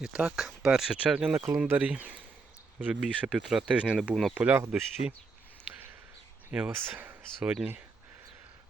І так, 1 червня на календарі. Вже більше півтора тижня не був на полях, дощі. І ось сьогодні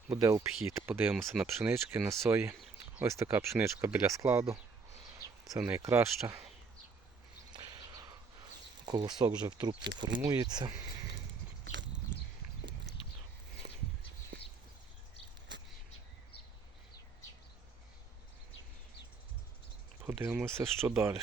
буде обхід. Подивимося на пшенички, на сої. Ось така пшеничка біля складу. Це найкраща. Колосок вже в трубці формується. Подивимося, що далі.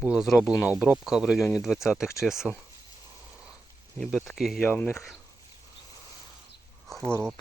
Була зроблена обробка в районі 20-х чисел. Ніби таких явних хвороб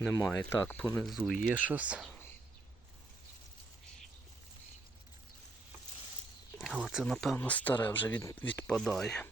немає. Так, понизу є щось. Але це напевно старе вже від, відпадає.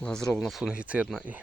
Була зроблена фунгіцидна і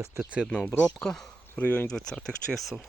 пестицидна обробка в районі 20-х чисел.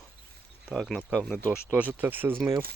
Так, напевне, дощ теж це все змив.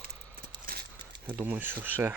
Я думаю, що ще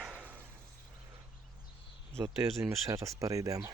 за тиждень ми ще раз перейдемо.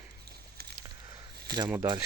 Йдемо далі.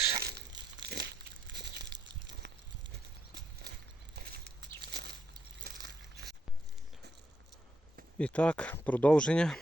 І так, продовження.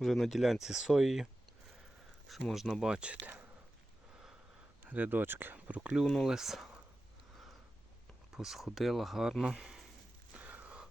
Вже на ділянці сої, що можна бачити. Рядочки проклюнулись, посходила гарно,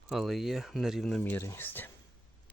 але є нерівномірність.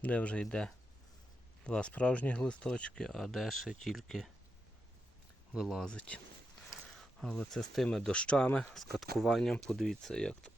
Де вже йде два справжні листочки, а де ще тільки вилазить. Але це з тими дощами, з каткуванням, подивіться, як тут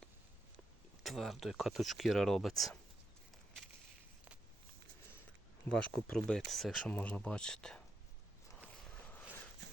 твердо, яка тут шкіра робиться. Важко пробитися, якщо можна бачити.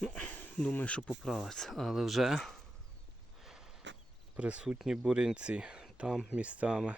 Ну, Думаю, що поправиться, але вже присутні бурянці там місцями.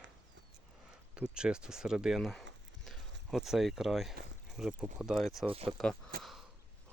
Тут чисто середина. Оцей край вже попадається ось така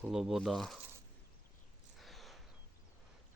лобода.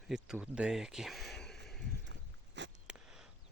І тут деякі.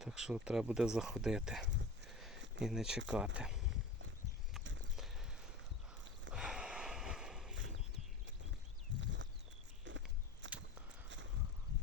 Так що треба буде заходити і не чекати.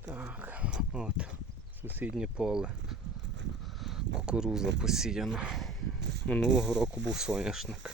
Так, от, сусіднє поле. Кукуруза посіяна. Минулого року був соняшник.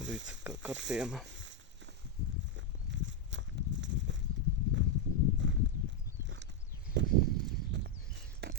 Дивіться, яка картина.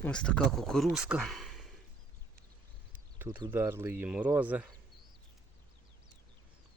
Ось така кукурузка. Тут вдарили її морози.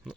Ну,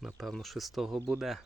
напевно, що з того буде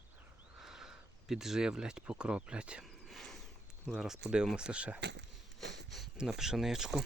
підживлять, покроплять. Зараз подивимося ще на пшеничку.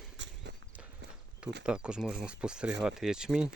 Тут також можна спостерігати ячмінь.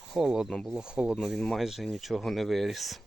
Холодно, було холодно, він майже нічого не виріс.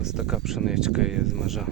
Ось така пшеничка є з межа.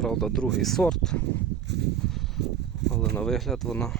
Правда, другий сорт, але на вигляд вона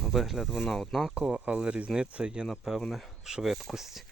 на вигляд вона однакова, але різниця є, напевне, в швидкості.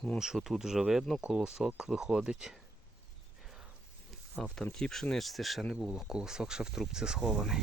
Тому що тут вже видно, колосок виходить. А в тамтій пшеничці ще не було, колосок ще в трубці схований.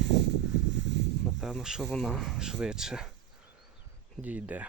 Напевно, що вона швидше дійде.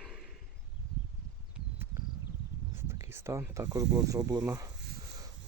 Ось такий стан. Також була зроблена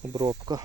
обробка.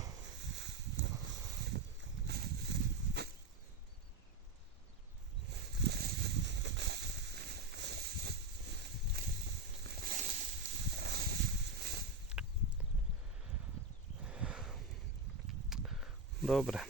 Добре,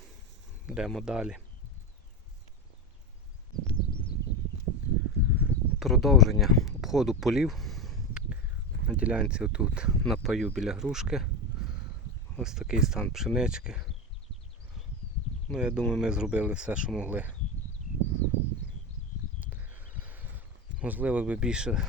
йдемо далі. Продовження обходу полів. На ділянці отут на паю біля грушки. Ось такий стан пшенички. Ну, я думаю, ми зробили все, що могли. Можливо, би більше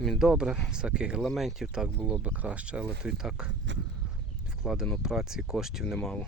міндобре, всяких елементів, так було б краще, але то і так вкладено праці, коштів немало.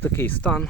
Такий стан.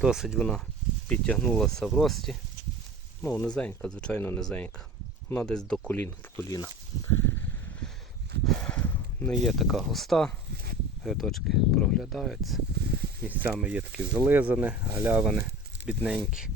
Досить вона підтягнулася в рості. Ну, низенька, звичайно, низенька. Вона десь до колін в коліна. Не є така густа, рядочки проглядаються. Місцями є такі зализані, галявини, бідненькі.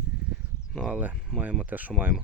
Ну, але маємо те, що маємо.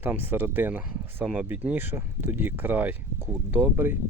Там середина сама бідніша, тоді край кут добрий.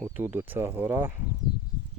Отут оця гора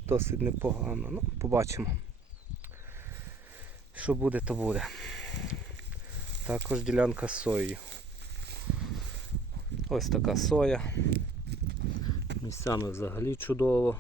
досить непогана. Ну, побачимо. Що буде, то буде. Також ділянка з соєю. Ось така соя. Місцями взагалі чудово.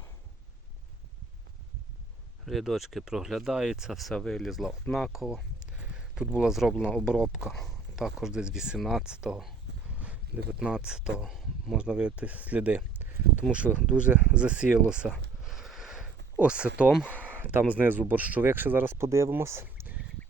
Рядочки проглядаються, все вилізло однаково. Тут була зроблена обробка також десь 18-го, 19-го можна видати сліди. Тому що дуже засіялося осетом. Там знизу борщовик ще зараз подивимось.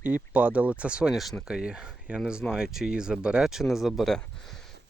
І падалиця соняшника є. Я не знаю, чи її забере, чи не забере.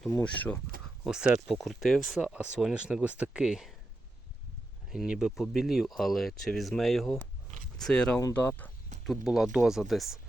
Тому що осет покрутився, а соняшник ось такий. Він ніби побілів, але чи візьме його цей раундап? Тут була доза десь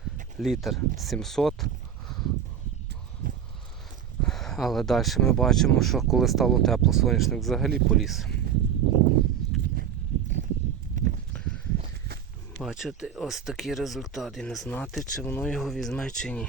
літр 700. Але далі ми бачимо, що коли стало тепло, соняшник взагалі поліз. Бачите, ось такий результат і не знати, чи воно його візьме чи ні.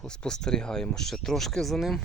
Поспостерігаємо ще трошки за ним.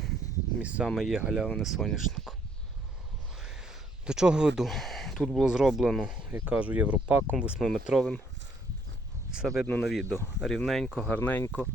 Місцями є галявини соняшнику. До чого веду? Тут було зроблено, як кажу, європаком 8-метровим. Все видно на відео. Рівненько, гарненько.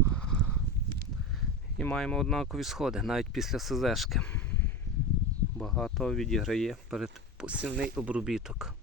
І маємо однакові сходи, навіть після СЗшки. Багато відіграє перед посівний обробіток.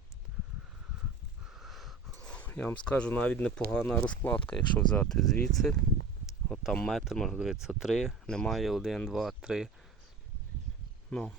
Я вам скажу навіть непогана розкладка, якщо взяти звідси. От там метр, можна дивитися, три, немає один, два, три. Ну.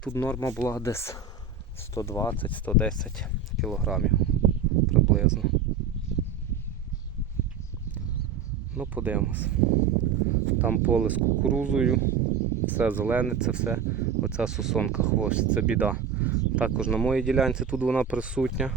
Тут норма була десь 120-110 кілограмів приблизно. Ну, подивимось. Там поле з кукурузою, все зелене, це все. Оця сусонка хвощ, це біда. Також на моїй ділянці тут вона присутня.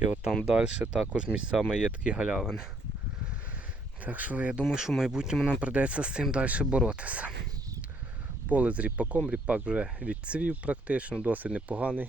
І от там далі також місцями є такі галявини. Так що я думаю, що в майбутньому нам прийдеться з цим далі боротися. Поле з ріпаком, ріпак вже відцвів практично, досить непоганий.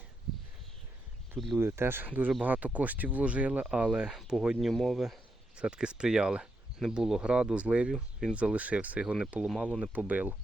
Тут люди теж дуже багато коштів вложили, але погодні умови все-таки сприяли. Не було граду, зливів, він залишився, його не поламало, не побило.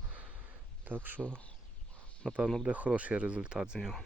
Так що, напевно, буде хороший результат з нього.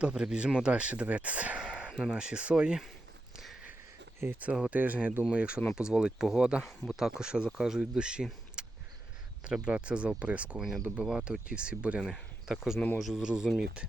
Добре, біжимо далі дивитися на наші сої. І цього тижня, я думаю, якщо нам дозволить погода, бо також ще закажуть дощі, треба братися за оприскування, добивати оті всі буряни. Також не можу зрозуміти,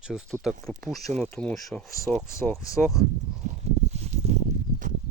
чи тут так пропущено, тому що всох, всох, всох.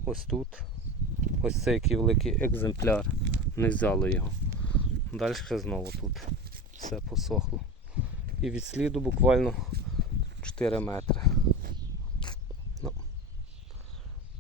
Ось тут. Ось цей який великий екземпляр. Не взяли його. Далі знову тут все посохло. І від сліду буквально 4 метри. Ну,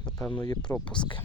напевно, є пропуски.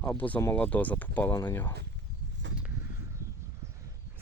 Або замала доза попала на нього.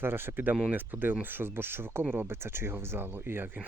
Зараз ще підемо вниз, подивимося, що з борщовиком робиться, чи його взяло і як він.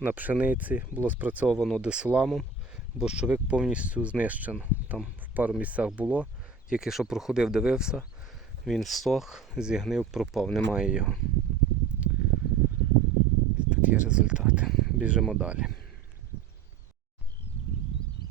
На пшениці було спрацьовано десоламом, борщовик повністю знищено. Там в пару місцях було, тільки що проходив, дивився, він всох, зігнив, пропав, немає його. Такі результати. Біжимо далі.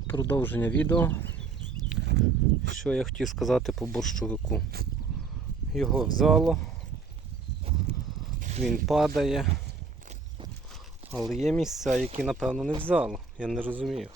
Продовження відео. Що я хотів сказати по борщовику. Його взяло, він падає. Але є місця, які напевно не взяло. Я не розумію.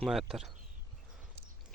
Метр.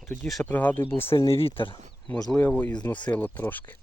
Тоді ще пригадую був сильний вітер. Можливо і зносило трошки.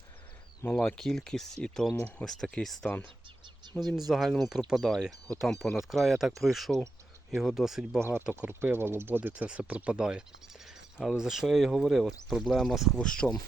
Мала кількість і тому ось такий стан. Ну Він в загальному пропадає. Отам понад край я так пройшов, його досить багато, корпива, лободи, це все пропадає. Але за що я і говорив? От проблема з хвощом.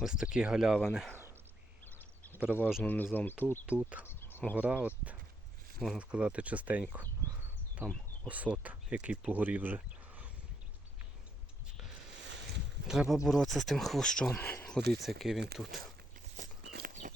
Ось такі галявини. Переважно низом тут, тут. Гора, от, можна сказати, частенько. Там осот, який погорів вже. Треба боротися з тим хвощом. Подивіться, який він тут.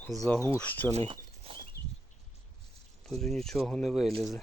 Загущений. Тут нічого не вилізе.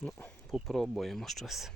Ну, попробуємо щось.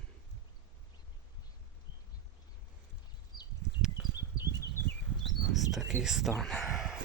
Ось Ось такий стан.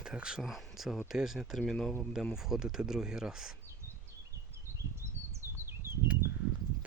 Так що цього тижня терміново будемо входити другий раз.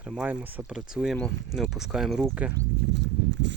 Тримаємося, працюємо, не опускаємо руки,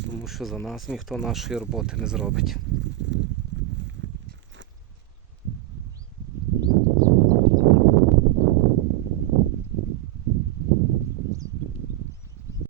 тому що за нас ніхто нашої роботи не зробить.